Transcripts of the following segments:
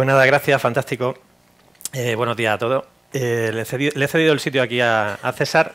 Pues nada, gracias, fantástico. Eh, buenos días a todos. Eh, le, he cedido, el sitio aquí a, César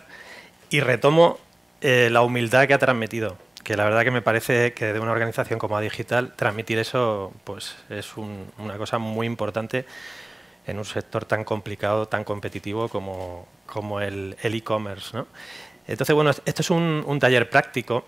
y retomo eh, la humildad que ha transmitido, que la verdad que me parece que de una organización como Digital transmitir eso pues es una cosa muy importante en un sector tan complicado, tan competitivo como, el e-commerce. Entonces, bueno, esto es un, taller práctico.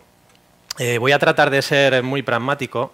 voy a tratar de ser muy pragmático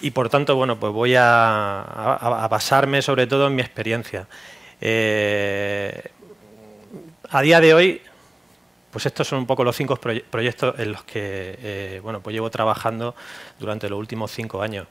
y por tanto, bueno, pues voy a, basarme sobre todo en mi experiencia. Eh, a día de hoy, pues estos son un poco los cinco proyectos en los que eh, bueno, pues llevo trabajando durante los últimos cinco años.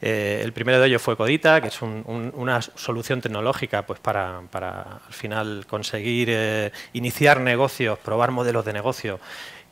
Eh, el primero de ellos fue Codita, que es una solución tecnológica pues para, para al final conseguir iniciar negocios, probar modelos de negocio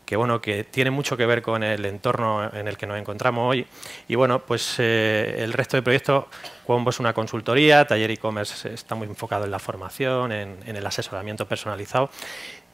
que bueno, que tiene mucho que ver con el entorno en el que nos encontramos hoy. Y bueno, pues eh, el resto de proyectos, Cuombo es una consultoría, Taller e-commerce está muy enfocado en la formación, en, el asesoramiento personalizado.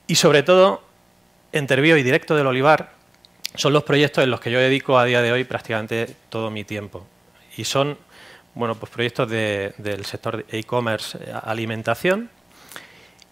Y sobre todo, Entervío y Directo del Olivar son los proyectos en los que yo dedico a día de hoy prácticamente todo mi tiempo. Y son bueno, pues proyectos del sector e-commerce, alimentación,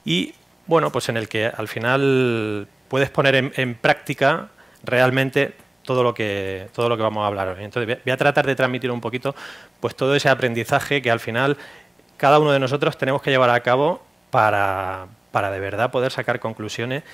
y bueno, pues en el que al final puedes poner en, práctica realmente todo lo que todo lo que vamos a hablar hoy. Entonces voy a tratar de transmitir un poquito pues todo ese aprendizaje que al final cada uno de nosotros tenemos que llevar a cabo para, para de verdad poder sacar conclusiones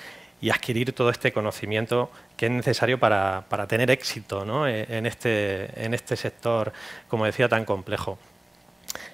y adquirir todo este conocimiento que es necesario para, para tener éxito ¿no? E, en, este, en este sector, como decía, tan complejo.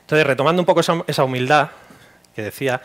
Entonces, retomando un poco esa, esa humildad que decía,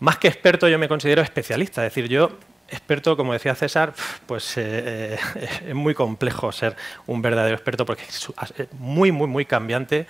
más que experto yo me considero especialista, es decir, yo experto, como decía César, pues eh, eh, es muy complejo ser un verdadero experto porque es muy, muy, muy cambiante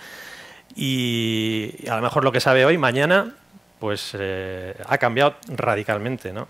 y a lo mejor lo que sabe hoy, mañana, pues eh, ha cambiado radicalmente. ¿no?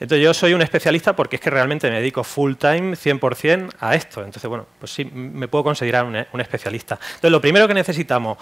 Entonces yo soy un especialista porque es que realmente me dedico full time, 100% a esto. Entonces, bueno, pues sí, me puedo considerar un, un especialista. Entonces, lo primero que necesitamos,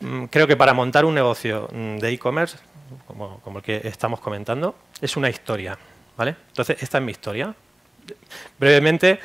mm, creo que para montar un negocio mm, de e-commerce, como, como el que estamos comentando, es una historia. Entonces, esta es mi historia. Brevemente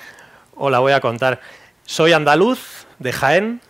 os la voy a contar. Soy andaluz, de Jaén.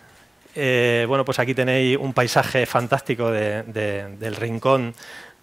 Eh, bueno, pues aquí tenéis un paisaje fantástico del rincón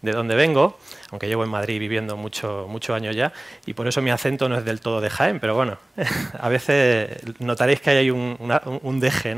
de donde vengo, aunque llevo en Madrid viviendo muchos mucho años ya, y por eso mi acento no es del todo de Jaén, pero bueno, a veces notaréis que hay un, deje.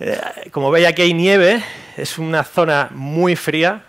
Eh, como veis, aquí hay nieve, es una zona muy fría,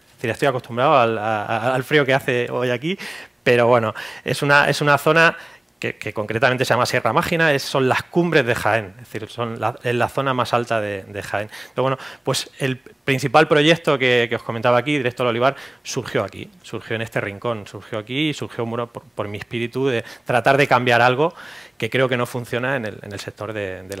estoy acostumbrado al, frío que hace hoy aquí, pero bueno, es una, es una zona que, concretamente se llama Sierra Mágina, son las cumbres de Jaén, es decir, son la, la zona más alta de, Jaén. Pero bueno, pues el principal proyecto que, os comentaba aquí, Directo al Olivar, surgió aquí, surgió en este rincón, surgió aquí y surgió por, mi espíritu de tratar de cambiar algo que creo que no funciona en el, sector del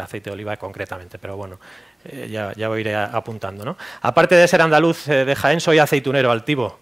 aceite de oliva concretamente, pero bueno, eh, ya, ya iré apuntando. ¿no? Aparte de ser andaluz eh, de Jaén, soy aceitunero altivo.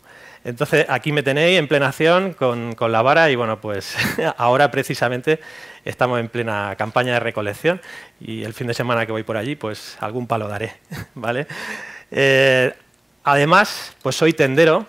Entonces, aquí me tenéis en plena acción con, la vara y bueno, pues ahora precisamente estamos en plena campaña de recolección y el fin de semana que voy por allí, pues algún palo daré, ¿vale? Eh, además, pues soy tendero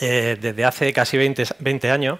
eh, desde hace casi 20, años,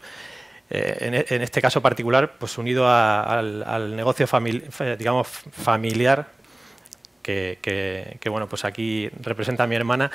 eh, en, este caso particular, pues unido al, negocio familiar que, que, bueno, pues aquí representa a mi hermana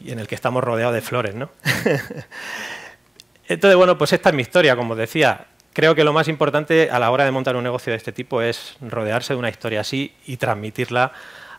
y en el que estamos rodeados de flores, ¿no? Entonces, bueno, pues esta es mi historia, como decía. Creo que lo más importante a la hora de montar un negocio de este tipo es rodearse de una historia así y transmitirla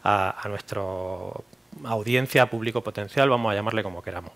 a, nuestra audiencia, público potencial, vamos a llamarle como queramos.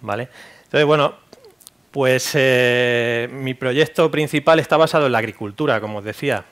¿vale? Entonces, bueno, pues eh, mi proyecto principal está basado en la agricultura, como os decía.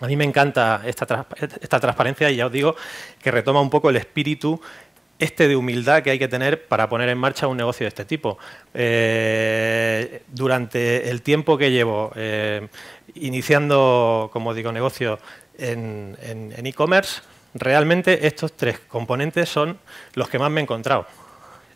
A mí me encanta esta, esta transparencia y ya os digo que retoma un poco el espíritu este de humildad que hay que tener para poner en marcha un negocio de este tipo. Eh, durante el tiempo que llevo eh, iniciando, como digo, negocio en e-commerce, realmente estos tres componentes son los que más me he encontrado.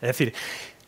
Es decir,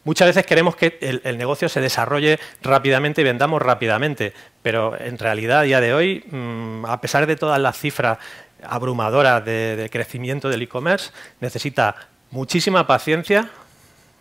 muchas veces queremos que el, negocio se desarrolle rápidamente y vendamos rápidamente, pero en realidad a día de hoy, mm, a pesar de todas las cifras abrumadoras de crecimiento del e-commerce, necesita muchísima paciencia,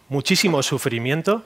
muchísimo sufrimiento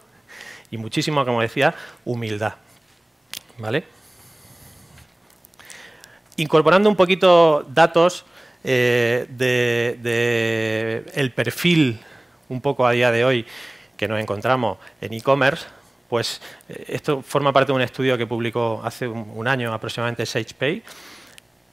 y muchísimo, como decía, humildad. ¿Vale? Incorporando un poquito datos eh, de, el perfil un poco a día de hoy que nos encontramos en e-commerce, pues eh, esto forma parte de un estudio que publicó hace un, año aproximadamente SagePay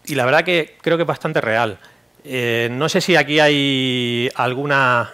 y la verdad que creo que es bastante real. Eh, no sé si aquí hay alguna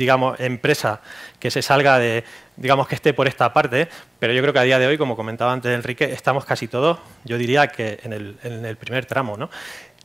digamos, empresa que se salga de, digamos, que esté por esta parte, pero yo creo que a día de hoy, como comentaba antes Enrique, estamos casi todos, yo diría que en el, primer tramo, ¿no?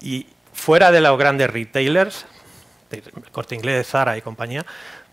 Y fuera de los grandes retailers, Corte Inglés, Zara y compañía,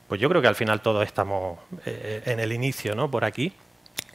pues yo creo que al final todos estamos eh, en el inicio, ¿no? Por aquí.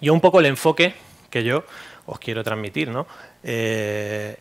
Y un poco el enfoque que yo os quiero transmitir, ¿no? Eh,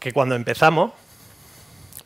que cuando empezamos,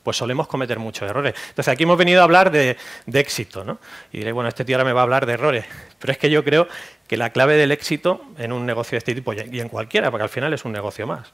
pues solemos cometer muchos errores. Entonces, aquí hemos venido a hablar de, éxito, ¿no? Y diré, bueno, este tío ahora me va a hablar de errores. Pero es que yo creo que la clave del éxito en un negocio de este tipo, y en cualquiera, porque al final es un negocio más,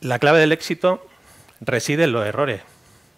la clave del éxito reside en los errores.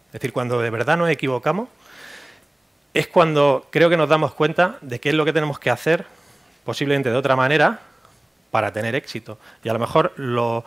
Es decir, cuando de verdad nos equivocamos, es cuando creo que nos damos cuenta de qué es lo que tenemos que hacer, posiblemente de otra manera, para tener éxito. Y a lo mejor lo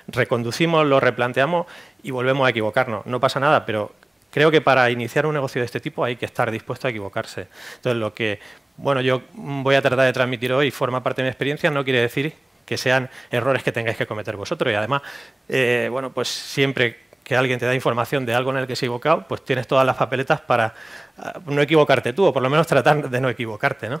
reconducimos, lo replanteamos y volvemos a equivocarnos. No pasa nada, pero creo que para iniciar un negocio de este tipo hay que estar dispuesto a equivocarse. Entonces, lo que bueno, yo voy a tratar de transmitir hoy forma parte de mi experiencia, no quiere decir que sean errores que tengáis que cometer vosotros. Y además, eh, bueno, pues siempre que alguien te da información de algo en el que se ha equivocado, pues tienes todas las papeletas para ah, no equivocarte tú, o por lo menos tratar de no equivocarte, ¿no?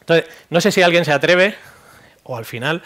Entonces, no sé si alguien se atreve o al final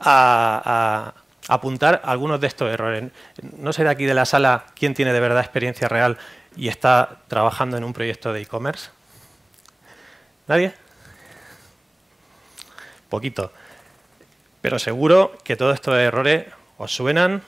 a, apuntar algunos de estos errores. No sé de aquí de la sala quién tiene de verdad experiencia real y está trabajando en un proyecto de e-commerce. ¿Nadie? Poquito. Pero seguro que todos estos errores os suenan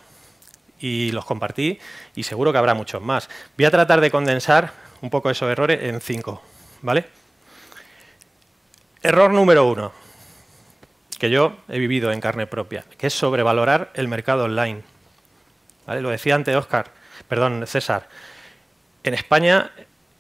y los compartí y seguro que habrá muchos más. Voy a tratar de condensar un poco esos errores en cinco. ¿Vale? Error número uno que yo he vivido en carne propia, que es sobrevalorar el mercado online. Lo decía antes Oscar, perdón, César. En España,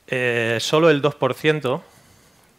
eh, solo el 2%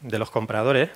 de los compradores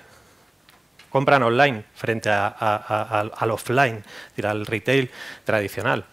compran online frente al offline, es decir, al retail tradicional.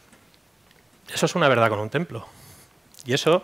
Eso es una verdad con un templo. Y eso,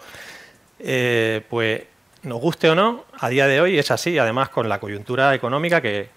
eh, pues, nos guste o no, a día de hoy es así, además con la coyuntura económica que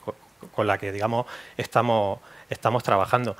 con la que, digamos, estamos, estamos trabajando.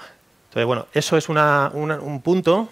Entonces, bueno, eso es un punto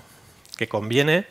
que conviene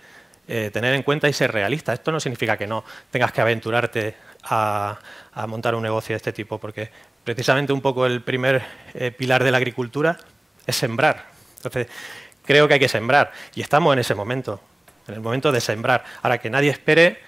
eh, tener en cuenta y ser realista. Esto no significa que no tengas que aventurarte a, montar un negocio de este tipo, porque precisamente un poco el primer eh, pilar de la agricultura es sembrar. Entonces, creo que hay que sembrar y estamos en ese momento, en el momento de sembrar. Ahora, que nadie espere,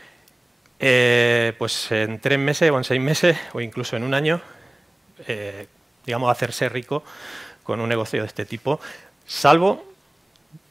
eh, pues en tres meses o en seis meses o incluso en un año, digamos, hacerse rico con un negocio de este tipo, salvo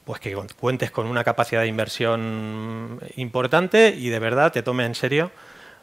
pues que cuentes con una capacidad de inversión importante y de verdad te tome en serio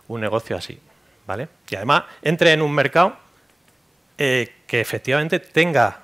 un negocio así. ¿vale? Y además entre en un mercado eh, que efectivamente tenga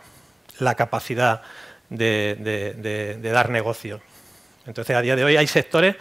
la capacidad de, de, dar negocio. Entonces, a día de hoy hay sectores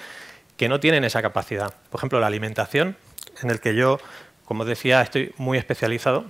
que no tienen esa capacidad. Por ejemplo, la alimentación, en el que yo, como decía, estoy muy especializado,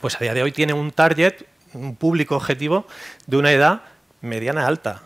pues a día de hoy tiene un target, un público objetivo de una edad mediana alta.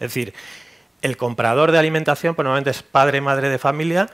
Es decir, el comprador de alimentación pues normalmente es padre, madre de familia.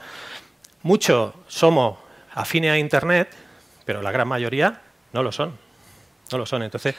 Muchos somos afines a Internet, pero la gran mayoría no lo son. No lo son. Entonces,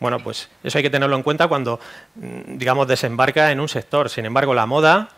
bueno, pues eso hay que tenerlo en cuenta cuando, mm, digamos, desembarca en un sector. Sin embargo, la moda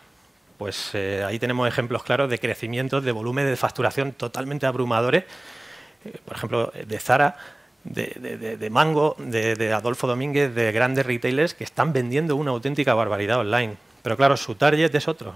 pues eh, ahí tenemos ejemplos claros de crecimientos de volumen de facturación totalmente abrumadores, eh, por ejemplo, de Zara, de, Mango, de, Adolfo Domínguez, de grandes retailers que están vendiendo una auténtica barbaridad online. Pero claro, su target es otro.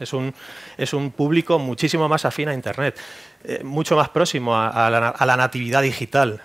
Es un, es un público muchísimo más afín a Internet, eh, mucho más próximo a, la, natividad digital.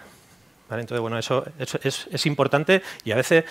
Entonces, bueno, eso, es, es importante y a veces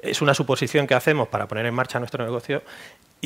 es una suposición que hacemos para poner en marcha nuestro negocio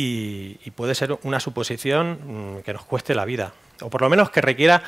y, puede ser una suposición mm, que nos cueste la vida, o por lo menos que requiera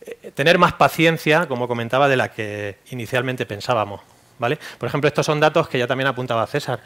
eh, tener más paciencia, como comentaba, de la que inicialmente pensábamos. ¿vale? Por ejemplo, estos son datos que ya también apuntaba César.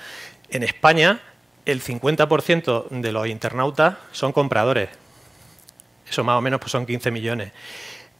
En España, el 50% de los internautas son compradores. Eso más o menos pues, son 15 millones.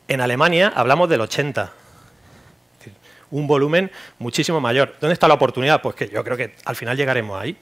En Alemania hablamos del 80. un volumen muchísimo mayor. ¿Dónde está la oportunidad? Pues que yo creo que al final llegaremos ahí.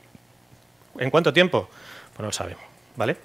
¿En cuánto tiempo? Pues no lo sabemos, ¿vale?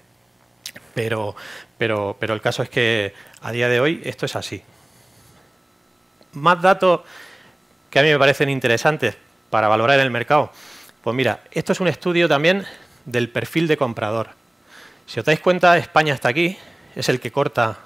Pero, pero, pero el caso es que a día de hoy esto es así. Más datos que a mí me parecen interesantes para valorar el mercado. Pues mira, esto es un estudio también del perfil de comprador. Si os dais cuenta, España está aquí, es el que corta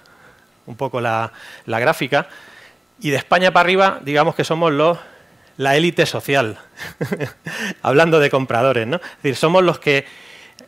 un poco la, gráfica, y de España para arriba, digamos que somos los, la élite social, hablando de compradores, ¿no? Es decir, somos los que,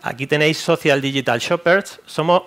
aquí tenéis Social Digital Shoppers, somos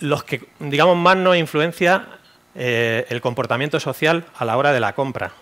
los que, digamos, más nos influencia eh, el comportamiento social a la hora de la compra.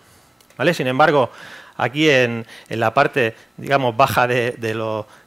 ¿vale? Sin embargo, aquí en, la parte, digamos, baja de,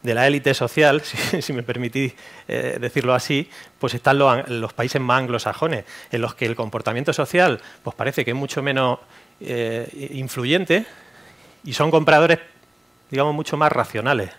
la élite social, si, me permitís eh, decirlo así, pues están los, países más anglosajones, en los que el comportamiento social pues parece que es mucho menos eh, influyente y son compradores, digamos, mucho más racionales.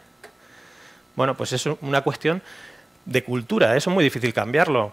Bueno, pues es una cuestión de cultura, eso es muy difícil cambiarlo.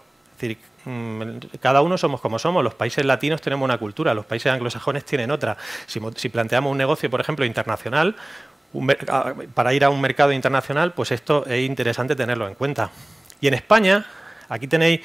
Mm, cada uno somos como somos. Los países latinos tenemos una cultura, los países anglosajones tienen otra. Si, planteamos un negocio, por ejemplo, internacional, ah, para ir a un mercado internacional, pues esto es interesante tenerlo en cuenta. Y en España, aquí tenéis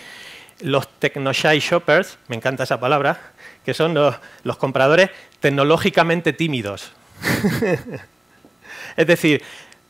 los techno-shy shoppers, me encanta esa palabra, que son los compradores tecnológicamente tímidos. es decir,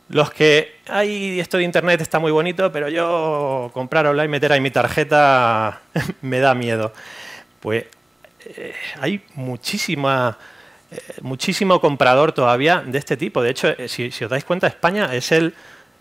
los que, ay, esto de Internet está muy bonito, pero yo comprar online, meter ahí mi tarjeta, me da miedo. Pues eh, hay muchísima, eh, muchísimo comprador todavía de este tipo. De hecho, eh, si, os dais cuenta, España es el,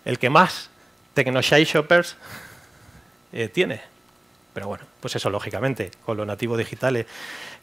el que más TechnoShy Shoppers tiene. Pero bueno, pues eso, lógicamente, con los nativos digitales,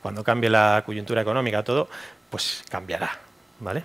cuando cambie la coyuntura económica, todo, pues cambiará, ¿vale?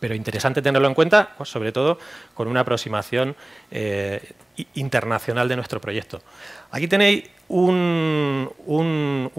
pero interesante tenerlo en cuenta, pues, sobre todo con una aproximación eh, internacional de nuestro proyecto. Aquí tenéis un,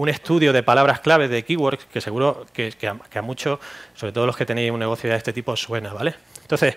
estudio de palabras clave de keywords que seguro que, a, muchos, sobre todo los que tenéis un negocio de este tipo, suena. ¿vale? Entonces,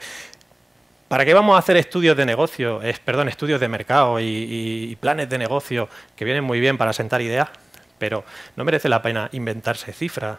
¿para qué vamos a hacer estudios de negocio, perdón, estudios de mercado y, y planes de negocio que vienen muy bien para sentar ideas? Pero no merece la pena inventarse cifras.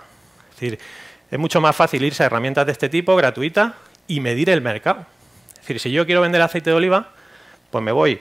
Es decir, es mucho más fácil irse a herramientas de este tipo, gratuitas, y medir el mercado. Es decir, si yo quiero vender aceite de oliva, pues me voy,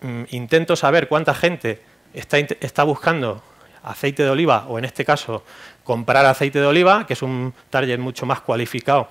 mm, intento saber cuánta gente está, está buscando aceite de oliva, o en este caso, comprar aceite de oliva, que es un target mucho más cualificado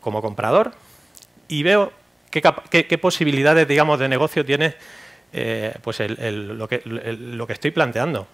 como comprador, y veo qué, posibilidades, digamos, de negocio tiene eh, pues lo, que, estoy planteando.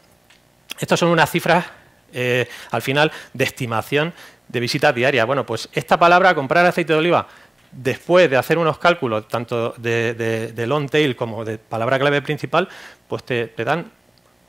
Estas son unas cifras eh, al final de estimación de visitas diarias. Bueno, pues esta palabra, comprar aceite de oliva, después de hacer unos cálculos, tanto de, long tail como de palabra clave principal, pues te, dan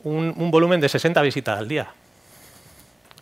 un, volumen de 60 visitas al día.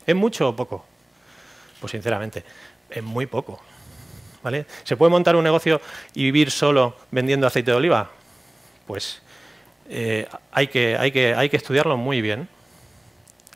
¿Es mucho o poco? Pues sinceramente, es muy poco. ¿Vale? ¿Se puede montar un negocio y vivir solo vendiendo aceite de oliva? Pues eh, hay, que, hay, que, hay que estudiarlo muy bien.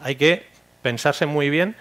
Hay que pensarse muy bien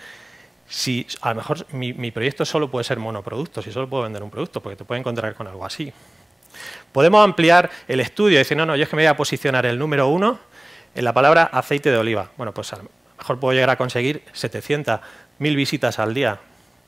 si a lo mejor mi, proyecto solo puede ser monoproducto, si solo puedo vender un producto, porque te puede encontrar con algo así. Podemos ampliar el estudio y decir, no, no, yo es que me voy a posicionar el número uno en la palabra aceite de oliva. Bueno, pues a lo mejor puedo llegar a conseguir 700, 1000 visitas al día.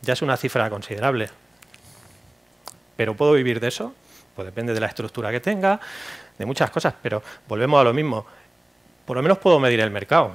Ya es una cifra considerable. ¿Pero puedo vivir de eso? Pues depende de la estructura que tenga, de muchas cosas, pero volvemos a lo mismo. Por lo menos puedo medir el mercado.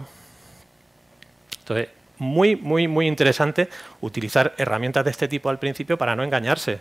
Entonces, muy, muy, muy interesante utilizar herramientas de este tipo al principio para no engañarse,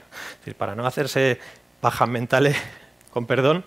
para no hacerse bajas mentales, con perdón,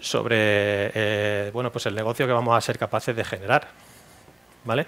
sobre eh, bueno, pues el negocio que vamos a ser capaces de generar. ¿Vale?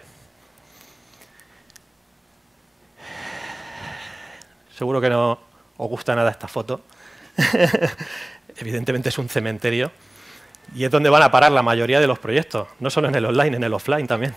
Seguro que no os gusta nada esta foto. Evidentemente es un cementerio y es donde van a parar la mayoría de los proyectos, no solo en el online, en el offline también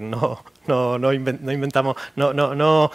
no, no, no, inventamos, no, no, no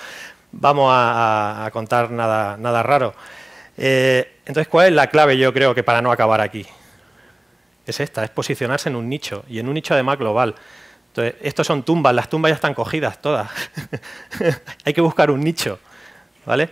vamos a, contar nada, nada raro. Eh, entonces, ¿cuál es la clave yo creo que para no acabar aquí? Es esta, es posicionarse en un nicho y en un nicho además global. Entonces, estos son tumbas, las tumbas ya están cogidas todas. Hay que buscar un nicho, ¿vale?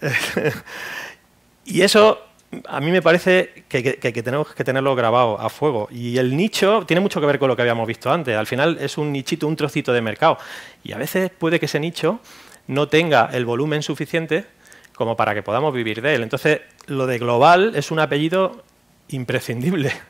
y eso a mí me parece que, tenemos que tenerlo grabado a fuego. Y el nicho tiene mucho que ver con lo que habíamos visto antes. Al final es un nichito, un trocito de mercado. Y a veces puede que ese nicho no tenga el volumen suficiente como para que podamos vivir de él. Entonces, lo de global es un apellido imprescindible.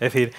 Es decir,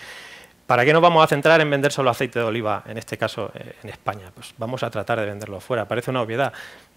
¿para qué nos vamos a centrar en vender solo aceite de oliva, en este caso eh, en España? Pues vamos a tratar de venderlo fuera. Parece una obviedad,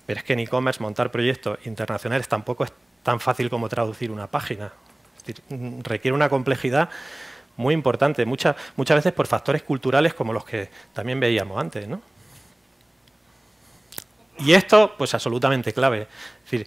pero es que en e-commerce montar proyectos internacionales tampoco es tan fácil como traducir una página. Mm, requiere una complejidad muy importante, muchas, muchas veces por factores culturales como los que también veíamos antes. ¿no? Y esto, pues absolutamente clave. Es decir,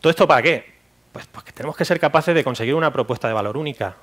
¿todo esto para qué? Pues porque tenemos que ser capaces de conseguir una propuesta de valor única.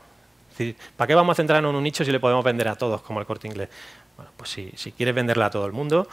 Es decir, ¿para qué vamos a centrarnos en un nicho si le podemos vender a todos, como el corte inglés? Bueno, pues si, si quieres venderla a todo el mundo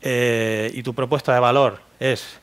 eh, y tu propuesta de valor es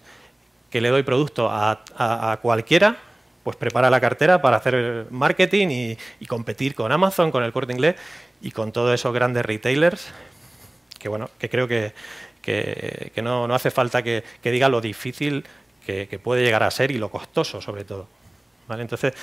que le doy producto a, cualquiera, pues prepara la cartera para hacer marketing y, competir con Amazon, con el corte inglés y con todos esos grandes retailers, que bueno, que creo que, no, hace falta que, diga lo difícil que, puede llegar a ser y lo costoso sobre todo. ¿Vale? Entonces,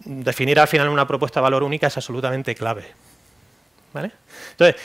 definir al final una propuesta de valor única es absolutamente clave. ¿Vale? Entonces,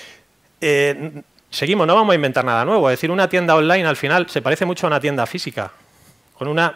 eh, seguimos, no vamos a inventar nada nuevo. Es decir, una tienda online al final se parece mucho a una tienda física con una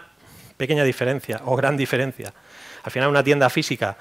pequeña diferencia o gran diferencia. Al final una tienda física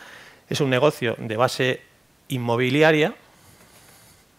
es un negocio de base inmobiliaria,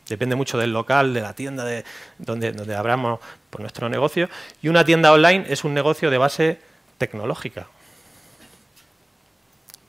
depende mucho del local, de la tienda de donde, abramos por nuestro negocio, y una tienda online es un negocio de base tecnológica.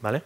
¿Vale?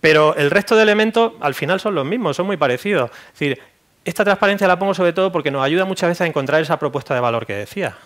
Pero el resto de elementos al final son los mismos, son muy parecidos. Es decir, esta transparencia la pongo sobre todo porque nos ayuda muchas veces a encontrar esa propuesta de valor que decía.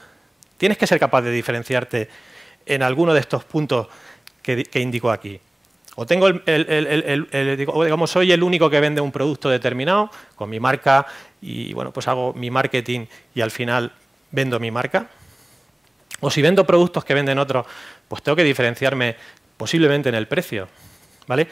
Tienes que ser capaz de diferenciarte en alguno de estos puntos que, indico aquí. O tengo el, digamos, soy el único que vende un producto determinado con mi marca y bueno, pues hago mi marketing y al final vendo mi marca. O si vendo productos que venden otros, pues tengo que diferenciarme posiblemente en el precio. ¿vale?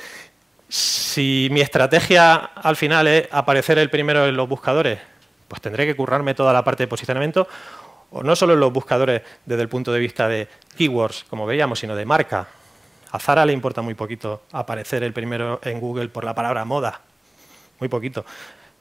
Si mi estrategia al final es aparecer el primero en los buscadores, pues tendré que currarme toda la parte de posicionamiento o no solo en los buscadores desde el punto de vista de keywords, como veíamos, sino de marca. A Zara le importa muy poquito aparecer el primero en Google por la palabra moda, muy poquito.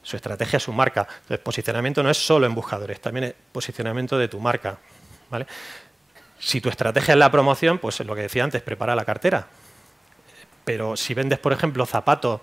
Su estrategia es su marca. Entonces, posicionamiento no es solo en buscadores, también es posicionamiento de tu marca. ¿vale? Si tu estrategia es la promoción, pues lo que decía antes, prepara la cartera. Pero si vendes, por ejemplo, zapatos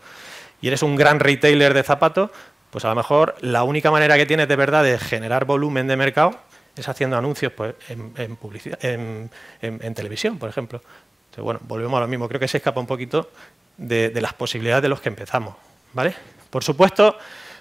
y eres un gran retailer de zapatos, pues a lo mejor la única manera que tienes de verdad de generar volumen de mercado es haciendo anuncios pues, en, televisión, por ejemplo. Entonces, bueno, volvemos a lo mismo. Creo que se escapa un poquito de, las posibilidades de los que empezamos. ¿vale? Por supuesto,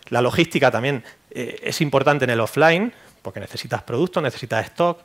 la logística también eh, es importante en el offline, porque necesitas productos, necesitas stock,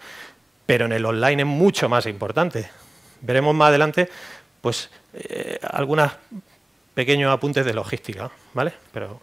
pero en el online es mucho más importante. Veremos más adelante pues, eh, algunos pequeños apuntes de logística, ¿vale? Pero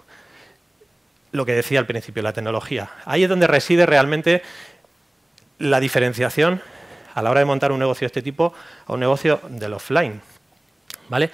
lo que decía al principio, la tecnología. Ahí es donde reside realmente la diferenciación a la hora de montar un negocio de este tipo a un negocio del offline. ¿vale?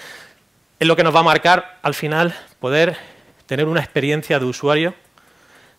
Es lo que nos va a marcar al final poder tener una experiencia de usuario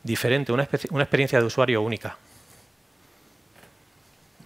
diferente, una, experiencia de usuario única.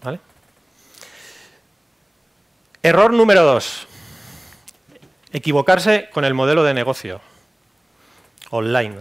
¿Vale? Error número dos. Equivocarse con el modelo de negocio online.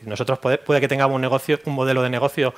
Nosotros puede, que tengamos un, negocio, un modelo de negocio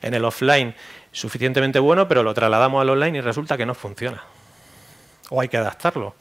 en el offline suficientemente bueno, pero lo trasladamos al online y resulta que no funciona. O hay que adaptarlo.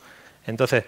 Entonces,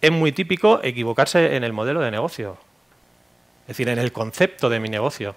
es muy típico equivocarse en el modelo de negocio. Es decir, en el concepto de mi negocio.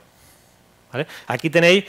Aquí tenéis,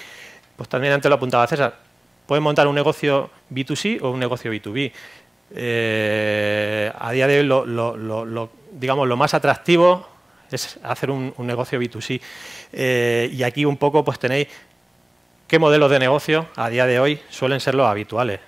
pues también antes lo apuntaba César, pueden montar un negocio B2C o un negocio B2B. Eh, a día de hoy, lo, digamos, lo más atractivo es hacer un, negocio B2C. Eh, y aquí un poco pues tenéis qué modelos de negocio a día de hoy suelen ser los habituales.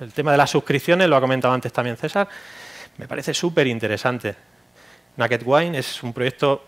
El tema de las suscripciones, lo ha comentado antes también César, me parece súper interesante. Naked Wine es un proyecto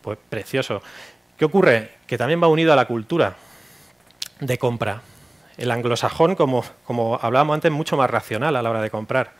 pues, precioso. ¿Qué ocurre? Que también va unido a la cultura de compra. El anglosajón, como, como hablábamos antes, es mucho más racional a la hora de comprar.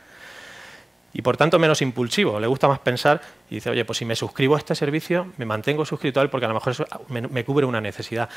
Y por tanto menos impulsivo. Le gusta más pensar y dice, oye, pues si me suscribo a este servicio, me mantengo suscrito a él porque a lo mejor eso me cubre una necesidad.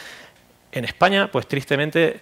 En España, pues tristemente,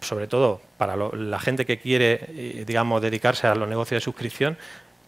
sobre todo para la gente que quiere, eh, digamos, dedicarse a los negocios de suscripción,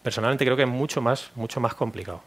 personalmente creo que es mucho más, mucho más complicado.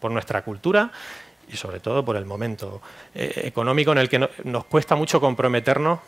Por nuestra cultura y sobre todo por el momento eh, económico en el que nos cuesta mucho comprometernos,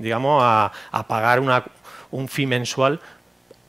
digamos, a, pagar un fee mensual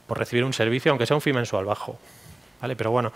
por recibir un servicio, aunque sea un fee mensual bajo. ¿Vale? Pero bueno,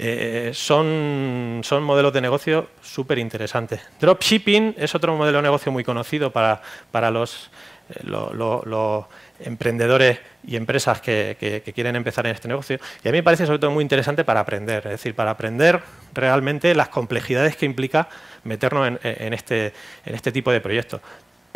eh, son, son modelos de negocio súper interesantes. Dropshipping es otro modelo de negocio muy conocido para, para los, eh, emprendedores y empresas que, quieren empezar en este negocio. Y a mí me parece sobre todo muy interesante para aprender, es decir, para aprender realmente las complejidades que implica meternos en, este, en este tipo de proyectos.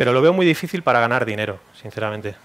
Pero lo veo muy difícil para ganar dinero, sinceramente.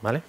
¿Vale?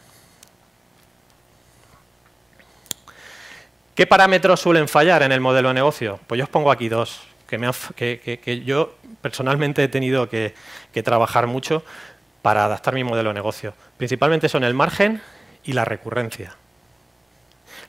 ¿Qué parámetros suelen fallar en el modelo de negocio? Pues yo os pongo aquí dos, que, yo personalmente he tenido que, trabajar mucho para adaptar mi modelo de negocio. Principalmente son el margen y la recurrencia.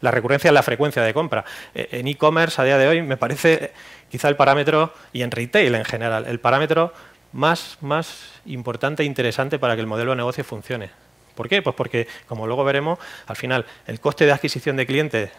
La recurrencia es la frecuencia de compra. E, en e-commerce a día de hoy me parece quizá el parámetro, y en retail en general, el parámetro más, más importante e interesante para que el modelo de negocio funcione. ¿Por qué? Pues porque, como luego veremos, al final el coste de adquisición de clientes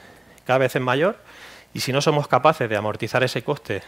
cada vez es mayor y si no somos capaces de amortizar ese coste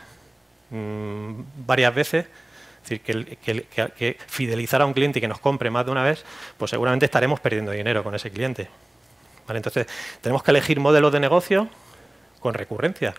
mm, varias veces, es decir, que, fidelizar a un cliente y que nos compre más de una vez, pues seguramente estaremos perdiendo dinero con ese cliente. Entonces, tenemos que elegir modelos de negocio con recurrencia.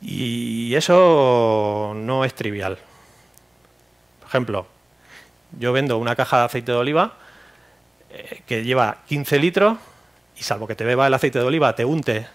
Y eso no es trivial. Ejemplo, yo vendo una caja de aceite de oliva eh, que lleva 15 litros y salvo que te beba el aceite de oliva, te unte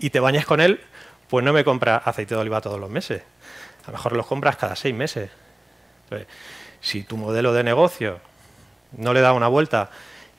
y te bañes con él, pues no me compra aceite de oliva todos los meses. A lo mejor los compras cada seis meses. Entonces, si tu modelo de negocio no le da una vuelta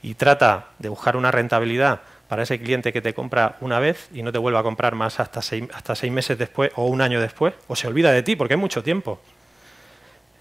y trata de buscar una rentabilidad para ese cliente que te compra una vez y no te vuelva a comprar más hasta seis, hasta seis meses después o un año después, o se olvida de ti porque es mucho tiempo.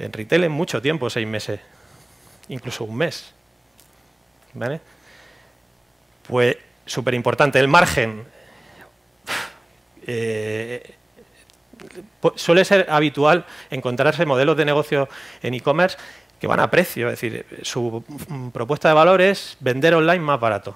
En retail es mucho tiempo, seis meses, incluso un mes. ¿Vale? Pues súper importante, el margen eh, suele ser habitual encontrarse modelos de negocio en e-commerce que van a precio, es decir, su propuesta de valor es vender online más barato.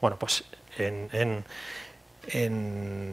Bueno, pues en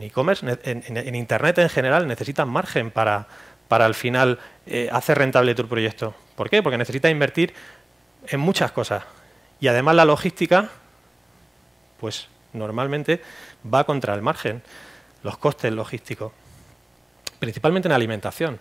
e-commerce, en, Internet en general, necesitan margen para, para al final eh, hacer rentable tu proyecto. ¿Por qué? Porque necesitas invertir en muchas cosas. Y además la logística, pues normalmente va contra el margen los costes logísticos, principalmente en alimentación.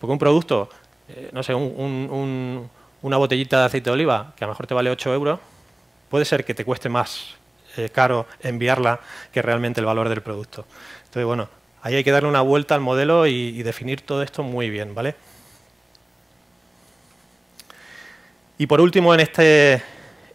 Porque un producto, eh, no sé, una botellita de aceite de oliva, que a lo mejor te vale 8 euros, puede ser que te cueste más eh, caro enviarla que realmente el valor del producto. Entonces, bueno, ahí hay que darle una vuelta al modelo y, definir todo esto muy bien, ¿vale? Y por último, en este,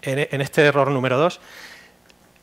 en este error número 2,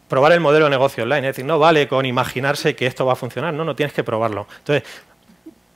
probar el modelo de negocio online. Es decir, no vale con imaginarse que esto va a funcionar, no, no tienes que probarlo. Entonces,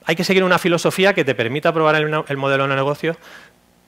hay que seguir una filosofía que te permita probar el, modelo de negocio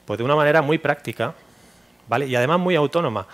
pues de una manera muy práctica ¿vale? y además muy autónoma.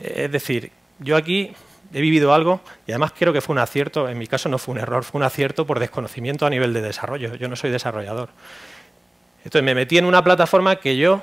Es decir, yo aquí he vivido algo y además creo que fue un acierto, en mi caso no fue un error, fue un acierto por desconocimiento a nivel de desarrollo. Yo no soy desarrollador. Entonces me metí en una plataforma que yo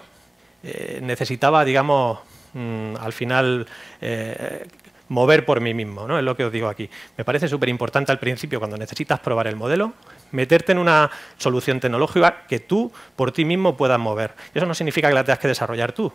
eh, necesitaba, digamos, mm, al final eh, mover por mí mismo, ¿no? es lo que os digo aquí. Me parece súper importante al principio, cuando necesitas probar el modelo, meterte en una solución tecnológica que tú por ti mismo puedas mover. Eso no significa que la tengas que desarrollar tú,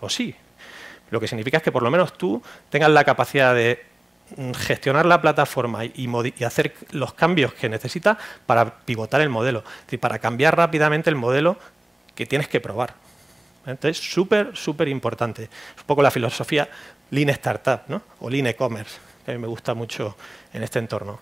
o sí. Lo que significa es que por lo menos tú tengas la capacidad de gestionar la plataforma y, hacer los cambios que necesitas para pivotar el modelo, es decir, para cambiar rápidamente el modelo que tienes que probar. Entonces, súper, súper importante. Es un poco la filosofía Lean Startup o Lean E-Commerce, que a mí me gusta mucho en este entorno.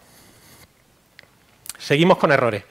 Seguimos con errores.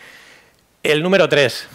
El número tres,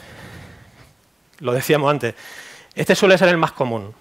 lo decíamos antes, este suele ser el más común.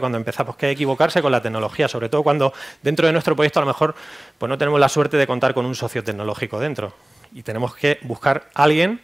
Cuando empezamos, que equivocarse con la tecnología, sobre todo cuando dentro de nuestro proyecto a lo mejor pues no tenemos la suerte de contar con un socio tecnológico dentro y tenemos que buscar alguien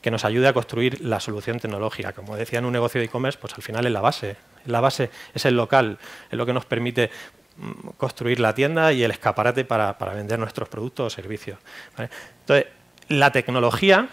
que nos ayude a construir la solución tecnológica. Como decía en un negocio de e-commerce, pues al final es la base. La base es el local, es lo que nos permite mm, construir la tienda y el escaparate para, vender nuestros productos o servicios. Entonces, la tecnología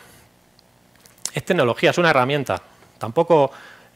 es tecnología, es una herramienta. Tampoco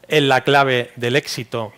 es la clave del éxito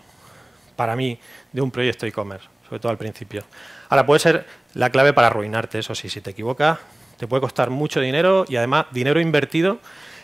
para mí de un proyecto e-commerce, sobre todo al principio. Ahora puede ser la clave para arruinarte, eso sí, si te equivocas, te puede costar mucho dinero y además dinero invertido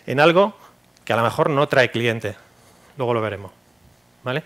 en algo que a lo mejor no trae cliente. Luego lo veremos. ¿vale?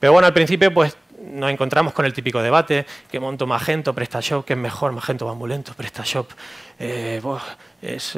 Pero bueno, al principio pues nos encontramos con el típico debate, que monto Magento, PrestaShop, que es mejor, Magento va muy lento, PrestaShop, eh,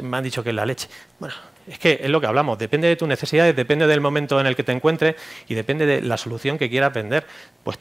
me han dicho que es la leche. Bueno, es que es lo que hablamos, depende de tus necesidades, depende del momento en el que te encuentres y depende de la solución que quieras vender. Pues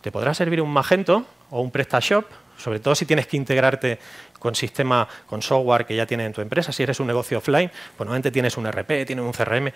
te podrá servir un Magento o un PrestaShop, sobre todo si tienes que integrarte con sistema, con software que ya tienes en tu empresa. Si eres un negocio offline, pues normalmente tienes un RP, tienes un CRM,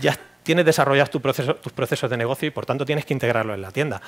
ya tienes desarrollados tus procesos de negocio y por tanto tienes que integrarlo en la tienda.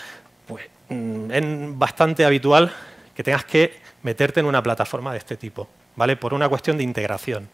Pues mm, es bastante habitual que tengas que meterte en una plataforma de este tipo, ¿vale? Por una cuestión de integración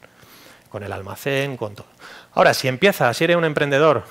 con el almacén, con todo. Ahora, si empiezas, si eres un emprendedor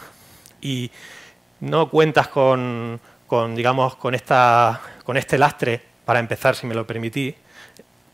y no cuentas con, digamos, con, esta, con este lastre para empezar, si me lo permitís,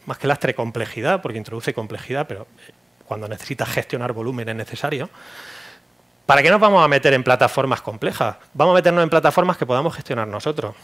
más que lastre complejidad, porque introduce complejidad, pero cuando necesitas gestionar volumen es necesario, ¿Para qué nos vamos a meter en plataformas complejas? Vamos a meternos en plataformas que podamos gestionar nosotros.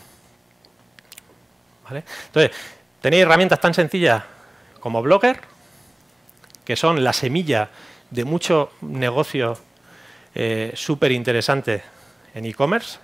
Entonces, tenéis herramientas tan sencillas como Blogger, que son la semilla de muchos negocios eh, súper interesantes en e-commerce.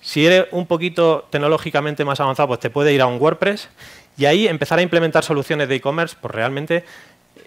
Si eres un poquito tecnológicamente más avanzado, pues te puede ir a un WordPress y ahí empezar a implementar soluciones de e-commerce pues realmente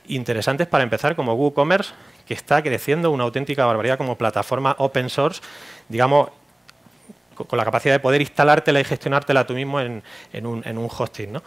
interesantes para empezar, como WooCommerce, que está creciendo una auténtica barbaridad como plataforma open source, digamos, con la capacidad de poder instalártela y gestionártela tú mismo en, un, hosting. ¿no?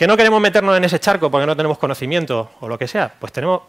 ¿Que no queremos meternos en ese charco porque no tenemos conocimiento o lo que sea? Pues tenemos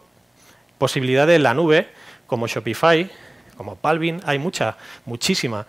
posibilidades en la nube, como Shopify, como Palvin, hay muchas, muchísimas.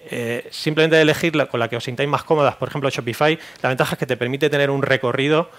Eh, simplemente elegir con la que os sintáis más cómodas, por ejemplo Shopify, la ventaja es que te permite tener un recorrido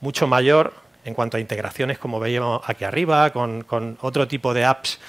mucho mayor en cuanto a integraciones, como veíamos aquí arriba, con, otro tipo de apps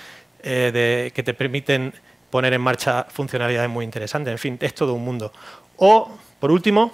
eh, que te permiten poner en marcha funcionalidades muy interesantes. En fin, es todo un mundo. O, por último,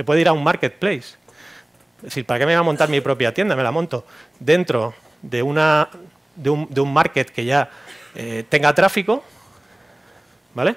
te puede ir a un marketplace. Es decir, ¿para qué me voy a montar mi propia tienda? Me la monto dentro de, una, de, un, market que ya eh, tenga tráfico, ¿vale?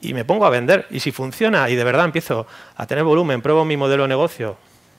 Y me pongo a vender. Y si funciona y de verdad empiezo a tener volumen, pruebo mi modelo de negocio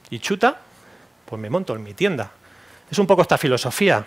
y chuta, pues me monto en mi tienda. Es un poco esta filosofía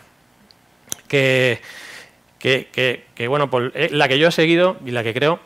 que, bueno, eh, la que yo he seguido y la que creo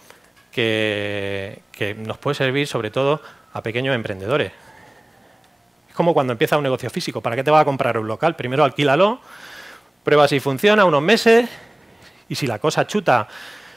que, nos puede servir sobre todo a pequeños emprendedores. Es como cuando empieza un negocio físico. ¿Para qué te va a comprar un local? Primero alquílalo, prueba si funciona unos meses y si la cosa chuta,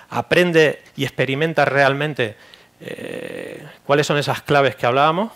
aprende y experimenta realmente eh, cuáles son esas claves que hablábamos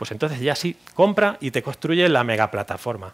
pues entonces ya sí compra y te construye la megaplataforma.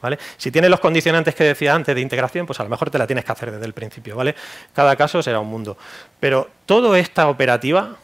¿Vale? Si tienes los condicionantes que decía antes de integración, pues a lo mejor te la tienes que hacer desde el principio. ¿vale? Cada caso será un mundo. Pero toda esta operativa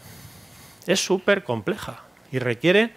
es súper compleja y requiere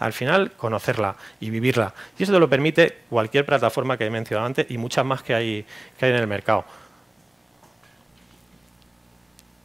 al final conocerla y vivirla. Y eso te lo permite cualquier plataforma que he mencionado antes y muchas más que hay, que hay en el mercado.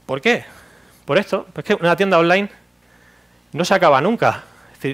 ¿Por qué? Por esto, porque una tienda online no se acaba nunca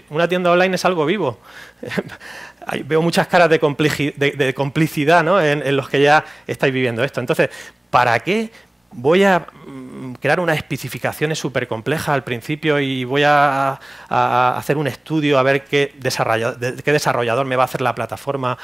una tienda online es algo vivo. Veo muchas caras de, complicidad en, los que ya estáis viviendo esto. Entonces, ¿para qué voy a mm, crear unas especificaciones súper complejas al principio y voy a, hacer un estudio a ver qué desarrollador, qué desarrollador, me va a hacer la plataforma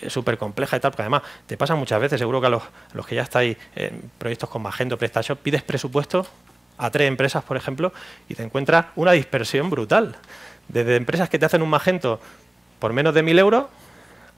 eh, súper compleja y tal, porque además te pasa muchas veces, seguro que a los, los que ya estáis en proyectos con Magento, PrestaShop, pides presupuesto a tres empresas, por ejemplo, y te encuentras una dispersión brutal desde empresas que te hacen un magento por menos de 1.000 euros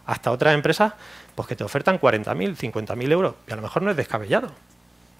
hasta otras empresas pues que te ofertan 40.000, 50.000 euros. Y a lo mejor no es descabellado.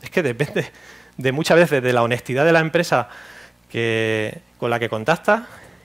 Es que depende de muchas veces de la honestidad de la empresa con la que contactas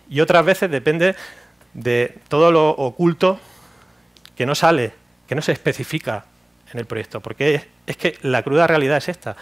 y otras veces depende de todo lo oculto que no sale, que no se especifica en el proyecto. Porque es que la cruda realidad es esta.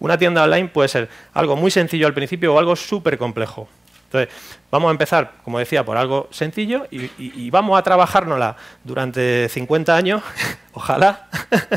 Una tienda online puede ser algo muy sencillo al principio o algo súper complejo. Entonces, vamos a empezar, como decía, por algo sencillo y, vamos a trabajárnosla durante 50 años, ojalá,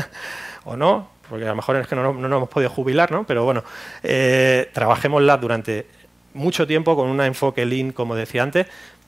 o no, porque a lo mejor es que no, nos hemos podido jubilar, ¿no? Pero bueno, eh, trabajémosla durante mucho tiempo con un enfoque lean, como decía antes,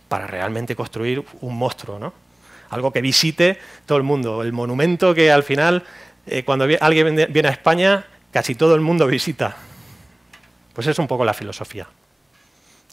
para realmente construir un monstruo, ¿no? Algo que visite todo el mundo, el monumento que al final eh, cuando alguien viene a España, casi todo el mundo visita. Pues es un poco la filosofía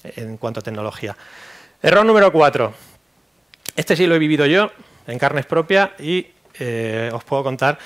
en cuanto a tecnología. Error número cuatro. Este sí lo he vivido yo en carnes propias y eh, os puedo contar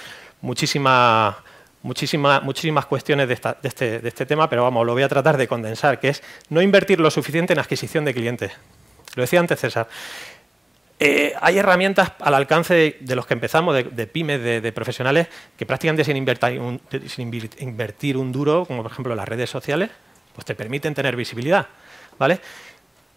muchísimas muchísimas cuestiones este, de, este, tema, pero vamos, lo voy a tratar de condensar, que es no invertir lo suficiente en adquisición de clientes. Lo decía antes César. Eh, hay herramientas al alcance de, los que empezamos, de, pymes, de, profesionales, que prácticamente sin sin invertir un duro, como por ejemplo las redes sociales, pues te permiten tener visibilidad. ¿vale?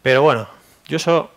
Pero bueno, yo eso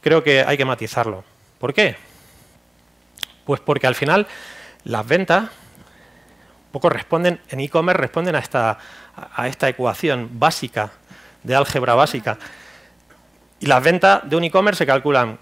creo que hay que matizarlo. ¿Por qué? Pues porque al final las ventas poco responden, en e-commerce responden a esta, a esta ecuación básica, de álgebra básica. Y las ventas de un e-commerce se calculan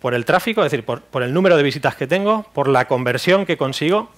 por el tráfico, es decir, por, el número de visitas que tengo, por la conversión que consigo,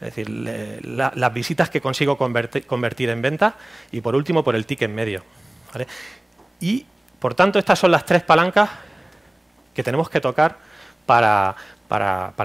es decir, las visitas que consigo convertir, en venta y por último por el ticket medio. Y por tanto estas son las tres palancas que tenemos que tocar para,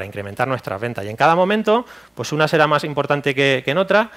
incrementar nuestras ventas. Y en cada momento, pues una será más importante que, que en otra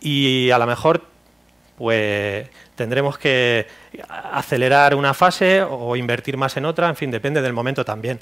y a lo mejor pues tendremos que acelerar una fase o invertir más en otra, en fin, depende del momento también.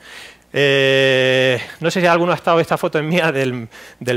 Eh, no sé si alguno ha estado esta foto en mía del,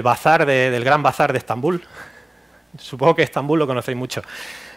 bazar, del gran bazar de Estambul. Supongo que Estambul lo conocéis mucho.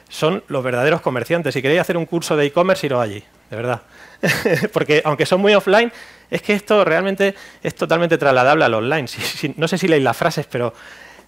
Son los verdaderos comerciantes. Si queréis hacer un curso de e-commerce, iros allí, de verdad. Porque aunque son muy offline, es que esto realmente es totalmente trasladable al online. no sé si leéis las frases, pero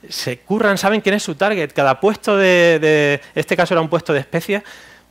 se curran, saben quién es su target. Cada puesto de, este caso era un puesto de especia,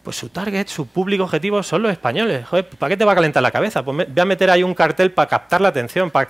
pues su target, su público objetivo son los españoles. Joder, ¿para qué te va a calentar la cabeza? Pues voy a meter ahí un cartel para captar la atención, para,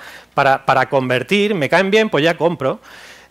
para, convertir, me caen bien, pues ya compro.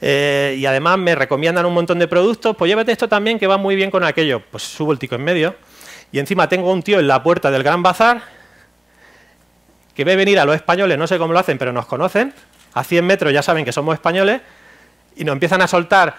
Eh, y además me recomiendan un montón de productos, pues llévate esto también que va muy bien con aquello. Pues subo el tico en medio. Y encima tengo un tío en la puerta del Gran Bazar que ve venir a los españoles, no sé cómo lo hacen, pero nos conocen. A 100 metros ya saben que somos españoles y nos empiezan a soltar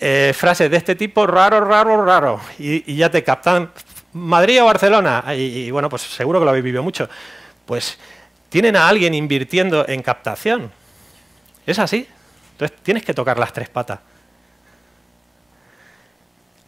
eh, frases de este tipo, raro, raro, raro, y, ya te captan Madrid o Barcelona, y, bueno, pues seguro que lo habéis vivido mucho. Pues tienen a alguien invirtiendo en captación. Es así. Entonces tienes que tocar las tres patas.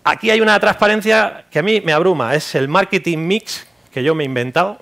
Aquí hay una transparencia que a mí me abruma, es el marketing mix que yo me he inventado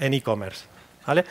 en e-commerce. ¿Vale?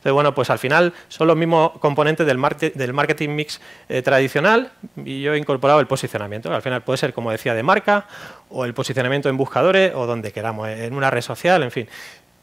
Entonces, bueno, pues al final son los mismos componentes del, marketing mix eh, tradicional y yo he incorporado el posicionamiento. Al final puede ser, como decía, de marca o el posicionamiento en buscadores o donde queramos, en una red social, en fin.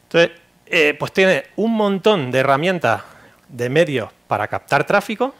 Entonces, eh, pues tiene un montón de herramientas de medios para captar tráfico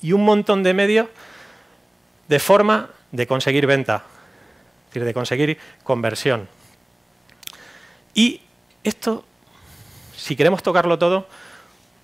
y un montón de medios de forma de conseguir venta, es decir, de conseguir conversión. Y esto, si queremos tocarlo todo,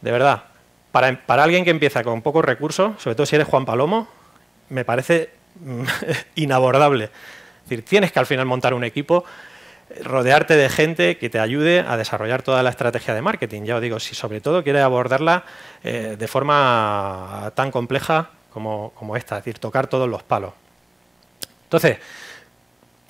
de verdad, para, alguien que empieza con pocos recursos, sobre todo si eres Juan Palomo, me parece mm, inabordable. Es decir, tienes que al final montar un equipo, rodearte de gente que te ayude a desarrollar toda la estrategia de marketing. Ya os digo, si sobre todo quieres abordarla eh, de forma tan compleja como, como esta, es decir, tocar todos los palos. Entonces,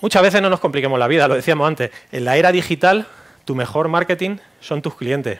muchas veces no nos compliquemos la vida, lo decíamos antes, en la era digital tu mejor marketing son tus clientes.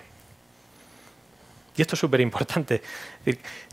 Y esto es súper importante.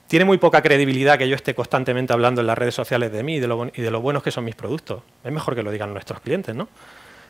Tiene muy poca credibilidad que yo esté constantemente hablando en las redes sociales de mí y de, lo, buenos que son mis productos. Es mejor que lo digan nuestros clientes, ¿no?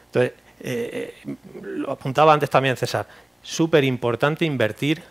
Entonces, eh, lo apuntaba antes también César, súper importante invertir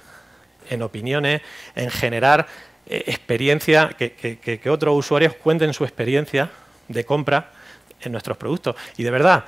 en opiniones, en generar eh, experiencia, que, que, otros usuarios cuenten su experiencia de compra en nuestros productos. Y de verdad,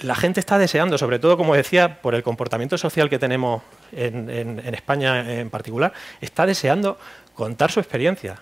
la gente está deseando, sobre todo, como decía, por el comportamiento social que tenemos en, España en particular, está deseando contar su experiencia,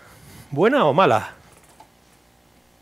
buena o mala.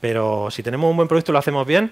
Pero si tenemos un buen producto y lo hacemos bien,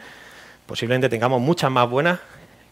posiblemente tengamos muchas más buenas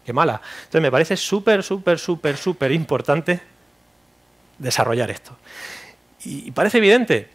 que malas. Entonces me parece súper, súper, súper, súper importante desarrollar esto. Y parece evidente,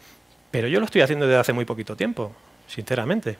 pero yo lo estoy haciendo desde hace muy poquito tiempo, sinceramente.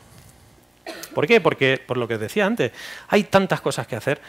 ¿Por qué? Porque, por lo que os decía antes, hay tantas cosas que hacer.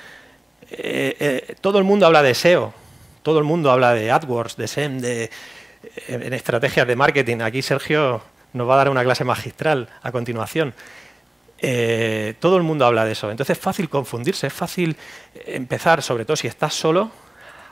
Eh, eh, todo el mundo habla de SEO, todo el mundo habla de AdWords, de SEM, de, eh, en estrategias de marketing. Aquí Sergio nos va a dar una clase magistral a continuación. todo el mundo habla de eso. Entonces es fácil confundirse, es fácil empezar, sobre todo si estás solo,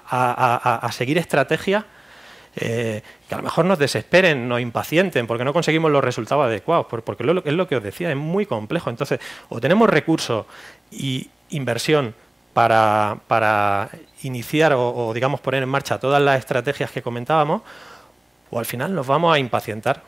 a, seguir estrategias eh, que a lo mejor nos desesperen, nos impacienten, porque no conseguimos los resultados adecuados, porque es lo que os decía, es muy complejo. Entonces, o tenemos recursos y inversión para, iniciar o, digamos, poner en marcha todas las estrategias que comentábamos, o al final nos vamos a impacientar.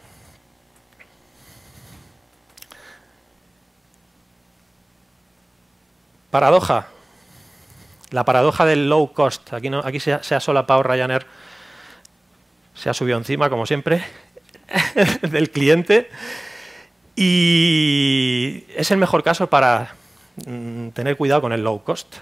Paradoja. La paradoja del low cost. Aquí, no, aquí se, ha, se solapado Ryanair, se ha subido encima, como siempre, del cliente. Y es el mejor caso para mm, tener cuidado con el low cost.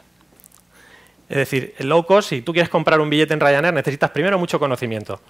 Es decir, el low cost, si tú quieres comprar un billete en Ryanair, necesitas primero mucho conocimiento.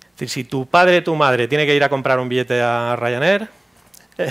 Es decir, si tu padre tu madre tiene que ir a comprar un billete a Ryanair eh,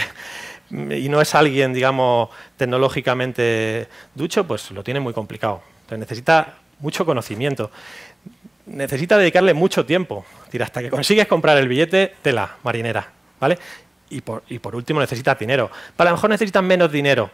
y no es alguien, digamos, tecnológicamente ducho, pues lo tiene muy complicado. Entonces necesita mucho conocimiento. Necesita dedicarle mucho tiempo. Decir, hasta que consigues comprar el billete, tela, marinera. ¿vale? Y por, y por último, necesitas dinero. Para lo mejor necesitas menos dinero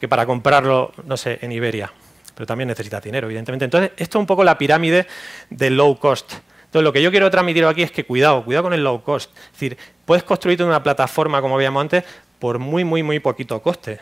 que para comprarlo, no sé, en Iberia pero también necesita dinero, evidentemente. Entonces, esto es un poco la pirámide del low cost. Entonces, lo que yo quiero transmitir aquí es que cuidado, cuidado con el low cost. Es decir, puedes construirte una plataforma, como veíamos antes, por muy, muy, muy poquito coste.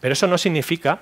Pero eso no significa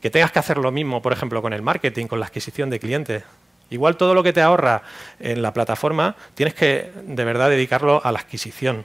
que tengas que hacer lo mismo, por ejemplo, con el marketing, con la adquisición de clientes. Igual todo lo que te ahorra en la plataforma, tienes que de verdad dedicarlo a la adquisición.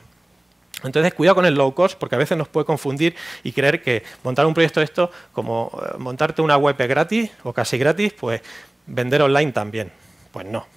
Entonces, cuidado con el low cost, porque a veces nos puede confundir y creer que montar un proyecto de esto, como eh, montarte una web gratis o casi gratis, pues vender online también. Pues no.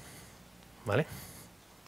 ¿Vale?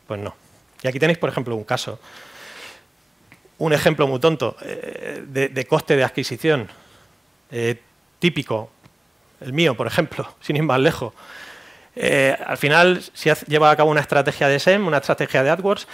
Pues no. Y aquí tenéis, por ejemplo, un caso. Un ejemplo muy tonto eh, de, coste de adquisición. Eh, típico. El mío, por ejemplo, sin ir más lejos. Al final, si lleva a cabo una estrategia de SEM, una estrategia de AdWords,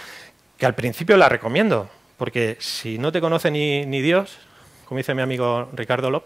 que al principio la recomiendo, porque si no te conoce ni, Dios, como dice mi amigo Ricardo Lop,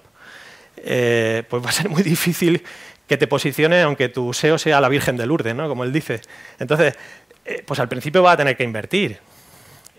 eh, pues va a ser muy difícil que te posicione aunque tu SEO sea la Virgen de Lourdes, ¿no? como él dice. Entonces, eh, pues al principio va a tener que invertir.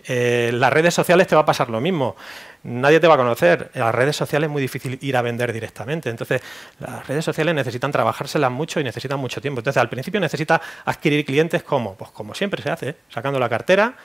Eh, las redes sociales te va a pasar lo mismo. Nadie te va a conocer. En las redes sociales es muy difícil ir a vender directamente. Entonces, las redes sociales necesitan trabajárselas mucho y necesitan mucho tiempo. Entonces, al principio necesita adquirir clientes como, pues como siempre se hace, sacando la cartera,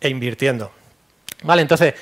e invirtiendo. Vale, entonces,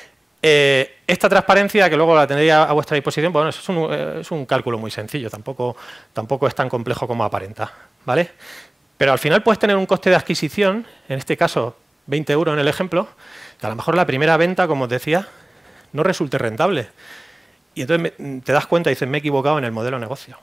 eh, esta transparencia, que luego la tendría a vuestra disposición, bueno, es un, es un cálculo muy sencillo, tampoco, tampoco es tan complejo como aparenta. ¿vale? Pero al final puedes tener un coste de adquisición, en este caso 20 euros en el ejemplo, que a lo mejor la primera venta, como os decía, no resulte rentable. Y entonces te das cuenta y dices, me he equivocado en el modelo de negocio.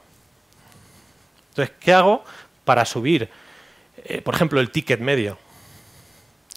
Entonces, ¿qué hago para subir, eh, por ejemplo, el ticket medio?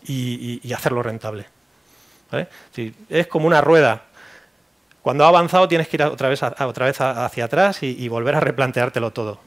y, hacerlo rentable. es como una rueda. Cuando ha avanzado tienes que ir otra vez, otra vez hacia atrás y, volver a replanteártelo todo.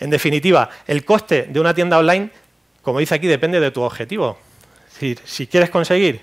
en definitiva, el coste de una tienda online, como dice aquí, depende de tu objetivo. si quieres conseguir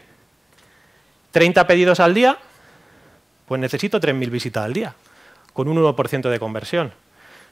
30 pedidos al día, pues necesito 3.000 visitas al día, con un 1% de conversión.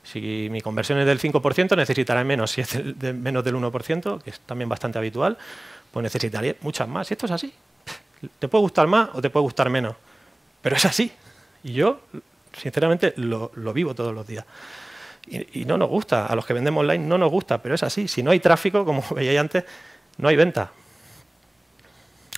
Si mi conversión es del 5%, necesitaré menos. Si es de menos del 1%, que es también bastante habitual, pues necesitaré muchas más. Y esto es así. Te puede gustar más o te puede gustar menos. Pero es así. Y yo, sinceramente, lo, vivo todos los días. Y, no nos gusta. A los que vendemos online no nos gusta, pero es así. Si no hay tráfico, como veíais antes, no hay venta.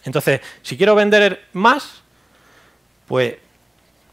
Entonces, si quiero vender más, pues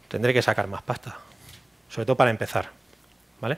tendré que sacar más pasta. Sobre todo para empezar. ¿Vale?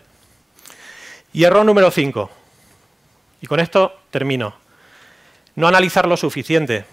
Y error número 5. Y con esto termino. No analizar lo suficiente.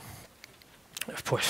Pues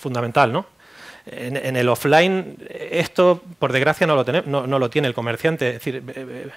fundamental, ¿no? En, el offline esto, por desgracia, no lo, no, lo, tiene el comerciante. Es decir, eh, eh,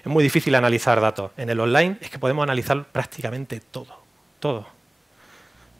es muy difícil analizar datos. En el online es que podemos analizar prácticamente todo. Todo.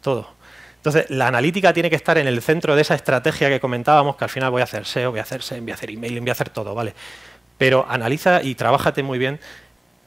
Todo. Entonces, la analítica tiene que estar en el centro de esa estrategia que comentábamos, que al final voy a hacer SEO, voy a hacer SEM, voy a hacer email, voy a hacer todo, ¿vale? pero analiza y trabájate muy bien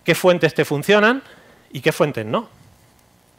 qué fuentes te funcionan y qué fuentes no.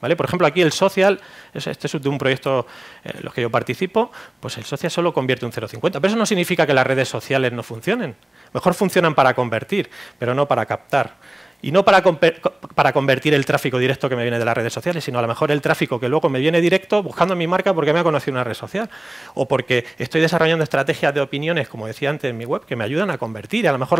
¿Vale? Por ejemplo, aquí el social, este es de un proyecto en los que yo participo, pues el social solo convierte un 0,50. Pero eso no significa que las redes sociales no funcionen. Mejor funcionan para convertir, pero no para captar. Y no para, para convertir el tráfico directo que me viene de las redes sociales, sino a lo mejor el tráfico que luego me viene directo buscando mi marca porque me ha conocido una red social. O porque estoy desarrollando estrategias de opiniones, como decía antes en mi web, que me ayudan a convertir. A lo mejor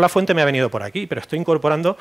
la fuente me ha venido por aquí, pero estoy incorporando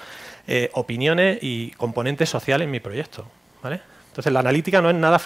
eh, opiniones y componentes sociales en mi proyecto. ¿vale? Entonces la analítica no es nada,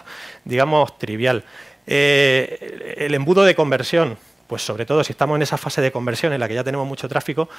digamos, trivial. Eh, el embudo de conversión, pues sobre todo si estamos en esa fase de conversión en la que ya tenemos mucho tráfico,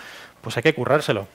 pues hay que currárselo.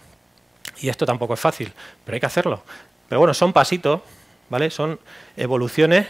Y esto tampoco es fácil, pero hay que hacerlo. Pero bueno, son pasitos, ¿vale? Son evoluciones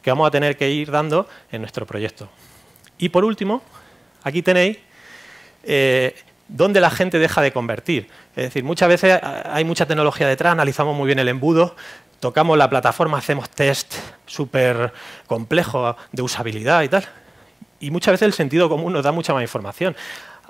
que vamos a tener que ir dando en nuestro proyecto. Y por último, aquí tenéis eh, dónde la gente deja de convertir. Es decir, muchas veces hay mucha tecnología detrás, analizamos muy bien el embudo, tocamos la plataforma, hacemos test súper complejos de usabilidad y tal. Y muchas veces el sentido común nos da mucha más información.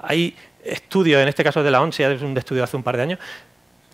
Hay estudios, en este caso de la ONSI, es un estudio hace un par de años,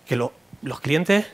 que los clientes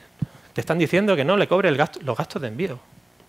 te están diciendo que no le cobre los gastos de envío.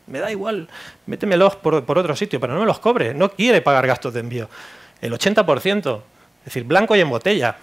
Me da igual, métemelos por, otro sitio, pero no me los cobre. No quiere pagar gastos de envío. El 80%, es decir, blanco y en botella.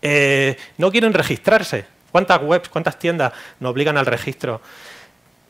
Eh, no quieren registrarse. ¿Cuántas webs, cuántas tiendas nos obligan al registro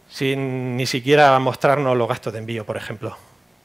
sin ni siquiera mostrarnos los gastos de envío, por ejemplo?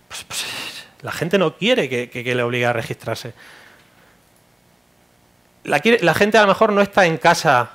Pues, pues, la gente no quiere que, le obligue a registrarse. La, gente a lo mejor no está en casa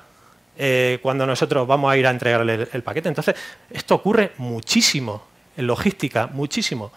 eh, cuando nosotros vamos a ir a entregarle el, paquete. Entonces, esto ocurre muchísimo en logística, muchísimo.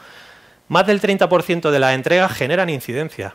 Más del 30% de las entregas generan incidencia.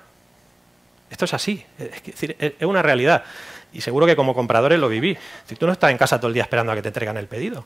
Esto es así, es, es una realidad. Y seguro que como compradores lo viví. Si tú no estás en casa todo el día esperando a que te entregan el pedido.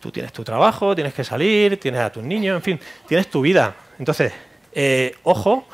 Tú tienes tu trabajo, tienes que salir, tienes a tus niños, en fin, tienes tu vida. Entonces, eh, ojo,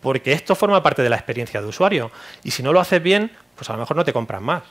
porque esto forma parte de la experiencia de usuario. Y si no lo haces bien, pues a lo mejor no te compran más.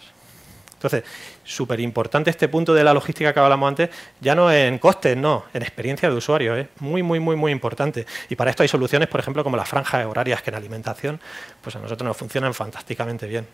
Entonces, súper importante este punto de la logística que hablamos antes, ya no en costes, no, en experiencia de usuario. Es muy, muy, muy, muy importante. Y para esto hay soluciones, por ejemplo, como las franjas horarias que en alimentación, pues a nosotros nos funcionan fantásticamente bien.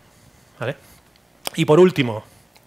Y por último,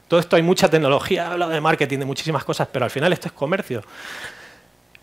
todo esto hay mucha tecnología, he hablado de marketing, de muchísimas cosas, pero al final esto es comercio.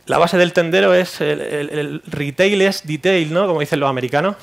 La base del tendero es el, retail es detail, ¿no? Como dicen los americanos.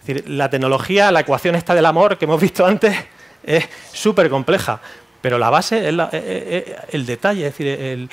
Es decir, la tecnología, la ecuación esta del amor que hemos visto antes, es súper compleja. Pero la base es, el detalle, es decir,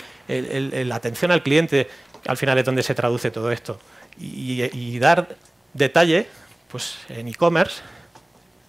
la atención al cliente, al final es donde se traduce todo esto. Y, y dar detalle, pues en e-commerce,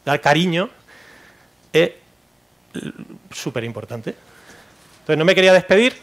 dar cariño, es súper importante. Entonces no me quería despedir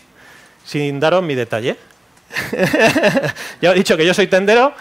sin daros mi detalle. ya he dicho que yo soy tendero,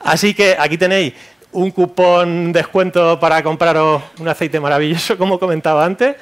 así que aquí tenéis un cupón descuento para compraros un aceite maravilloso, como comentaba antes,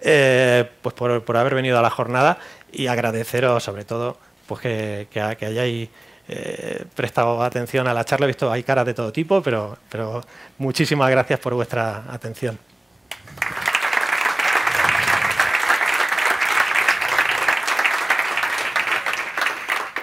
eh, pues por, haber venido a la jornada y agradeceros sobre todo pues que, que, hayáis eh, prestado atención a la charla. He visto hay caras de todo tipo, pero, pero muchísimas gracias por vuestra atención.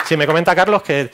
Sí, me comenta Carlos que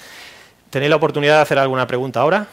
tenéis la oportunidad de hacer alguna pregunta ahora.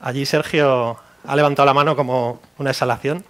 Allí Sergio ha levantado la mano como una exhalación.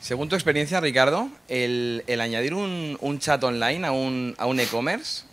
Según tu experiencia, Ricardo, el, añadir un, chat online a un, e-commerce,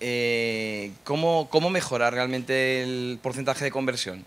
eh, ¿cómo, ¿cómo mejora realmente el porcentaje de conversión?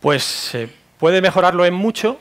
Pues eh, puede mejorarlo en mucho,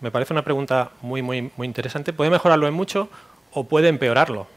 me parece una pregunta muy, muy, muy interesante. ¿Puede mejorarlo en mucho o puede empeorarlo?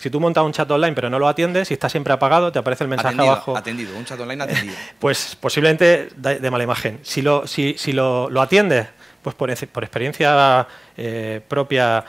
Si tú montas un chat online pero no lo atiendes, y está siempre apagado, te aparece el mensaje abajo. Atendido, un chat online atendido. pues posiblemente de, mala imagen. Si lo, si, si lo, lo atiendes, pues por, por experiencia eh, propia,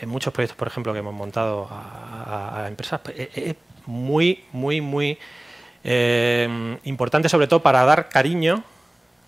en muchos proyectos, por ejemplo, que hemos montado a, empresas, pues, eh, es muy, muy, muy eh, importante, sobre todo para dar cariño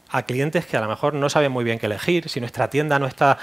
a clientes que a lo mejor no saben muy bien qué elegir, si nuestra tienda no está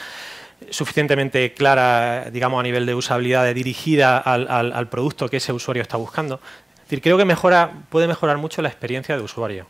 suficientemente clara, digamos, a nivel de usabilidad, de dirigida al, producto que ese usuario está buscando. Es decir, creo que mejora, puede mejorar mucho la experiencia de usuario.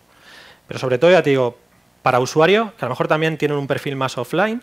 Pero sobre todo, ya te digo, para usuarios que a lo mejor también tienen un perfil más offline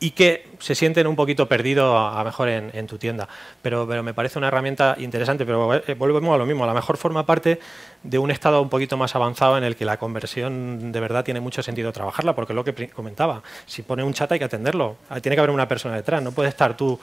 y que se sienten un poquito perdidos a, mejor en, tu tienda. Pero, pero, me parece una herramienta interesante, pero eh, volvemos a lo mismo, a lo mejor forma parte de un estado un poquito más avanzado en el que la conversión de verdad tiene mucho sentido trabajarla, porque es lo que comentaba, si pone un chat hay que atenderlo, tiene que haber una persona detrás, no puede estar tú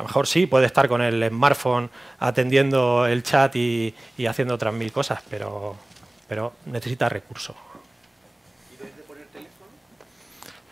a lo mejor sí, puede estar con el smartphone atendiendo el chat y, y haciendo otras mil cosas, pero, pero necesita recursos. ¿Y debes de poner teléfono?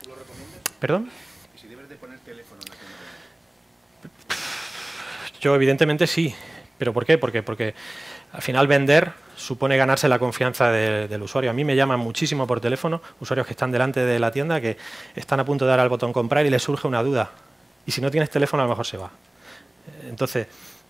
¿Tú lo recomiendas? ¿Perdón? ¿Y si debes de poner teléfono en la tienda? Yo evidentemente sí. ¿Pero por qué? Porque, porque al final vender supone ganarse la confianza de- del usuario. A mí me llaman muchísimo por teléfono usuarios que están delante de la tienda que están a punto de dar al botón comprar y les surge una duda. Y si no tienes teléfono a lo mejor se va. Entonces,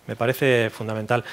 me parece fundamental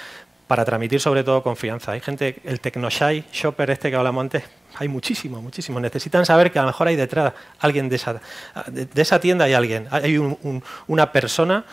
para transmitir sobre todo confianza. Hay gente, el TecnoShy Shopper este que hablamos antes, hay muchísimo, muchísimo. Necesitan saber que a lo mejor hay detrás alguien de esa, de, esa tienda, hay alguien, hay un- un- una persona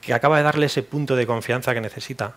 que acaba de darle ese punto de confianza que necesita.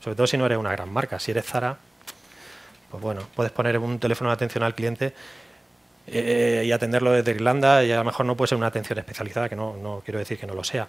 Sobre todo si no eres una gran marca. Si eres Zara, pues bueno, puedes poner un teléfono de atención al cliente eh, y atenderlo desde Irlanda y a lo mejor no puede ser una atención especializada, que no, quiero decir que no lo sea,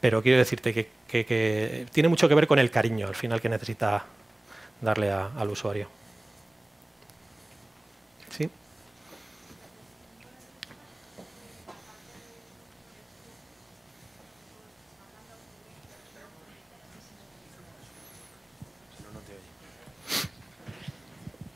pero quiero decirte que, tiene mucho que ver con el cariño al final que necesita darle al usuario.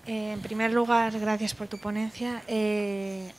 Eh, en primer lugar, gracias por tu ponencia. Eh,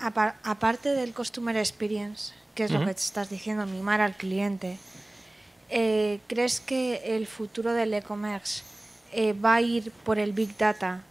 apar- aparte del Customer Experience, que es lo que estás diciendo, mimar al cliente, eh, ¿crees que el futuro del e-commerce eh, va a ir por el Big Data?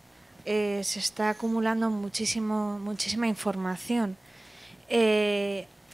Se está acumulando muchísimo, muchísima información.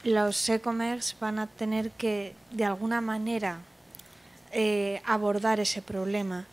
Los e-commerce van a tener que, de alguna manera, abordar ese problema.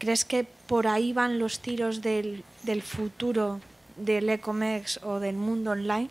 ¿Crees que por ahí van los tiros del, futuro del e-commerce o del mundo online,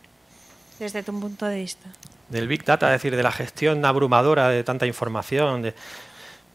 desde tu punto de vista? Del Big Data, es decir, de la gestión abrumadora de tanta información,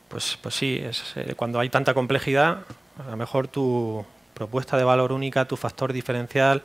pues, pues sí, es, eh, cuando hay tanta complejidad, a lo mejor tu propuesta de valor única, tu factor diferencial,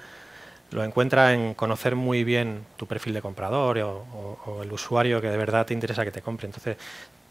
lo encuentra en conocer muy bien tu perfil de comprador o el usuario que de verdad te interesa que te compre. Entonces,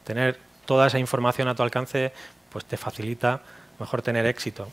tener toda esa información a tu alcance, pues te facilita mejor tener éxito.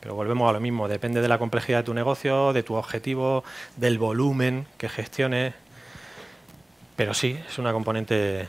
Pero volvemos a lo mismo, depende de la complejidad de tu negocio, de tu objetivo, del volumen que gestiones. Pero sí, es una componente,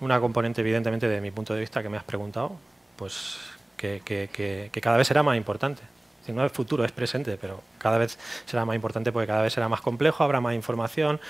una componente evidentemente de mi punto de vista que me has preguntado, pues que, que- que- cada vez será más importante. No es futuro, es presente, pero cada vez será más importante porque cada vez será más complejo, habrá más información,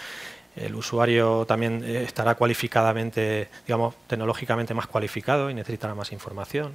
el usuario también eh, estará cualificadamente, digamos, tecnológicamente más cualificado y necesitará más información.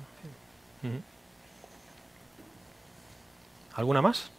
¿Alguna más?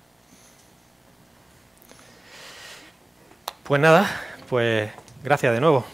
Pues nada, pues gracias de nuevo.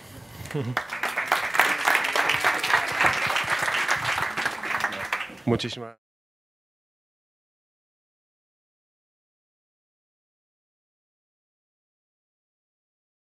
Muchísimas